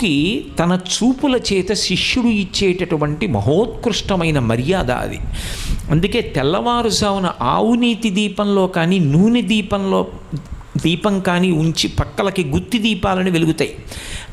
కి తన చూపుల చేత శిష్యుడు ఇచ్చేటటువంటి మహోత్కృష్టమైన మర్యాద అది. అందుకే తెల్లవారుజామున ఆవునీతి దీపంలో కానీ నూనె దీపంలో దీపం కానీ ఉంచి పక్కలకి గుత్తి దీపాలని వెలుగుతాయి.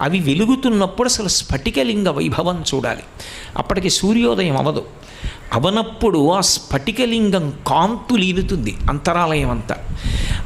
అవి వెలుగుతున్నప్పుడు అసలు స్ఫటికలింగ వైభవం చూడాలి. అప్పటికి సూర్యోదయం అవదు. అవనప్పుడు ఆ స్ఫటికలింగం కాంతు లీనుతుంది అంతరాలయం అంతా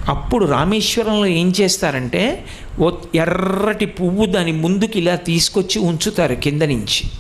అప్పుడు రామేశ్వరంలో ఏం చేస్తారంటే ఓ ఎర్రటి పువ్వు దాని ముందుకి ఇలా తీసుకొచ్చి ఉంచుతారు కింద నుంచి.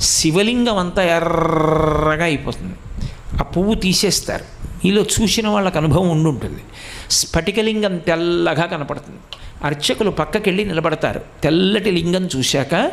శివలింగం అంతా ఎర్రగా అయిపోతుంది. ఆ పువ్వు తీసేస్తారు. మీలో చూసిన వాళ్ళకి అనుభవం ఉండుంటుంది. స్ఫటికలింగం తెల్లగా కనపడుతుంది. అర్చకులు పక్కకెళ్ళి నిలబడతారు. తెల్లటి లింగం చూశాక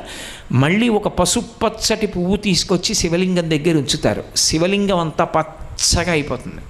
మళ్ళీ ఒక పసుపచ్చటి పువ్వు తీసుకొచ్చి శివలింగం దగ్గర ఉంచుతారు. శివలింగం అంతా పచ్చగా అయిపోతుంది.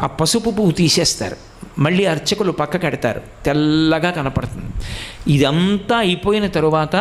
ఆ పసుపు పువ్వు తీసేస్తారు. మళ్ళీ అర్చకులు పక్కకెడతారు. తెల్లగా కనపడుతుంది. ఇదంతా అయిపోయిన తరువాత